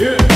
Yeah.